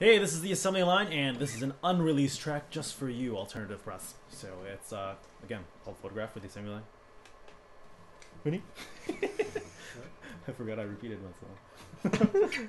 Hey, this is the assembly line, and this is an unreleased track just for you, Alternative Press. So it's uh, again called Photograph with the assembly line. Winnie? I forgot I repeated myself.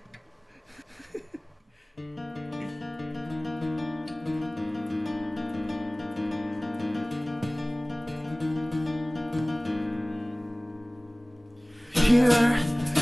Here,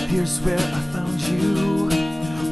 here's where I found you.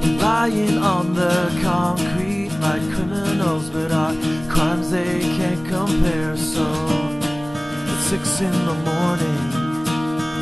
Lying on the concrete like criminals, but our crimes they can't compare. So, at six in the morning,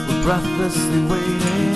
we're breathlessly waiting.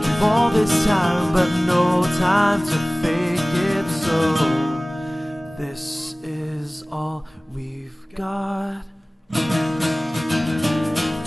We've all this time, but no time to fake it. So, this is all we've got.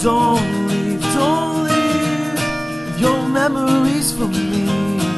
Don't leave, don't leave your memories for me.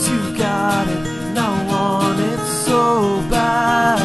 Cause you got it, and I want it so bad.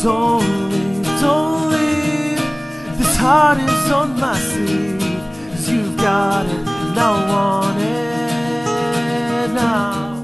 Don't leave, don't leave. This heart is on my sleeve. Cause you've got it, and I want it now.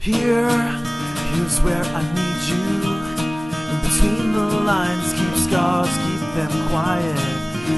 Here, here's where I need you. Lines, keep scars, keep them quiet.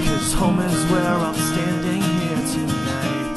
Cause home is where I'm standing here tonight.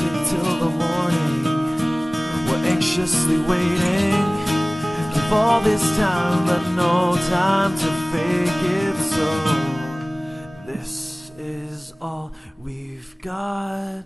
Think till the morning, we're anxiously waiting. Give all this time, but no time to fake it. So, this is all we've got.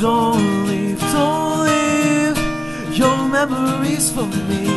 Don't leave, don't leave your memories for me.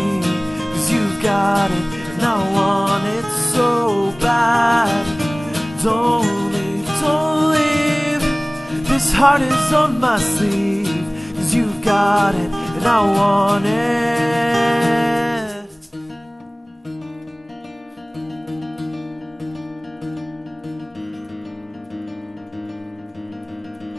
Got it, and I want it so bad. Don't leave, don't leave. This heart is on my sleeve. Cause you've got it, and I want it.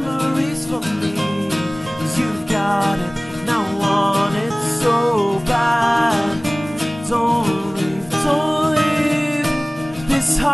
Memories from me. You've got it,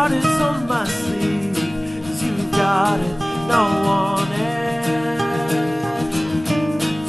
heart is on my sleeve. Cause you've got it, I want it.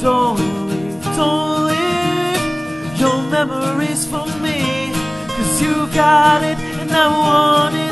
Don't leave, don't leave your memories for me. Cause you got it, and I want it.